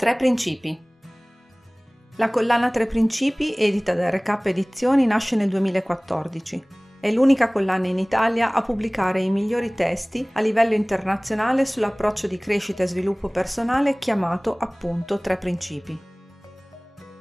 Tre principi. La collana Tre principi, edita da Recap Edizioni, nasce nel 2014. È l'unica collana in Italia a pubblicare i migliori testi a livello internazionale sull'approccio di crescita e sviluppo personale chiamato appunto Tre principi.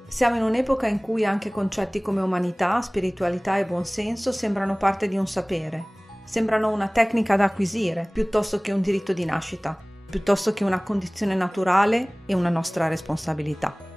Siamo in un'epoca in cui anche concetti come umanità, spiritualità e buonsenso sembrano parte di un sapere, sembrano una tecnica da acquisire piuttosto che un diritto di nascita piuttosto che una condizione naturale e una nostra responsabilità.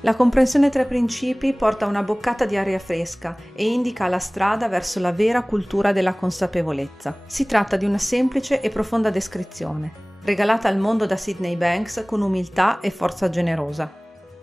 La comprensione tra principi porta una boccata di aria fresca e indica la strada verso la vera cultura della consapevolezza. Si tratta di una semplice e profonda descrizione, regalata al mondo da Sidney Banks con umiltà e forza generosa.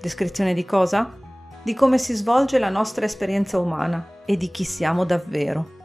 Descrizione di cosa? Di come si svolge la nostra esperienza umana e di chi siamo davvero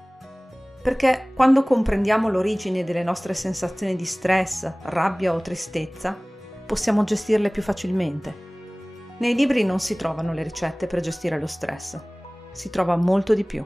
perché quando comprendiamo l'origine delle nostre sensazioni di stress, rabbia o tristezza, possiamo gestirle più facilmente. Nei libri non si trovano le ricette per gestire lo stress, si trova molto di più.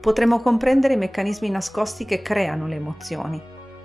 Potremo comprendere i meccanismi nascosti che creano le emozioni,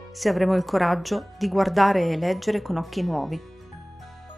se avremo il coraggio di guardare e leggere con occhi nuovi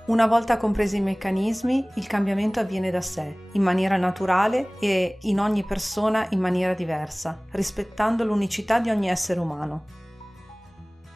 una volta compresi i meccanismi, il cambiamento avviene da sé, in maniera naturale e in ogni persona in maniera diversa, rispettando l'unicità di ogni essere umano.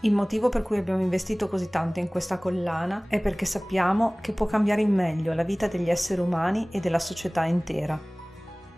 Il motivo per cui abbiamo investito così tanto in questa collana è perché sappiamo che può cambiare in meglio la vita degli esseri umani e della società intera.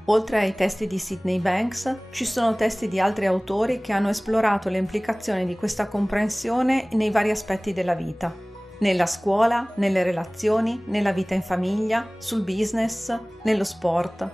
Oltre ai testi di Sidney Banks, ci sono testi di altri autori che hanno esplorato le implicazioni di questa comprensione nei vari aspetti della vita, nella scuola, nelle relazioni, nella vita in famiglia, sul business, nello sport.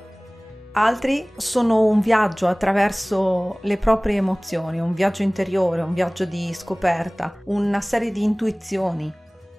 Altri sono un viaggio attraverso le proprie emozioni, un viaggio interiore, un viaggio di scoperta, una serie di intuizioni.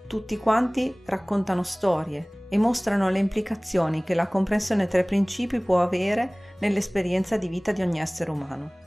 Tutti quanti raccontano storie e mostrano le implicazioni che la comprensione tra i principi può avere nell'esperienza di vita di ogni essere umano.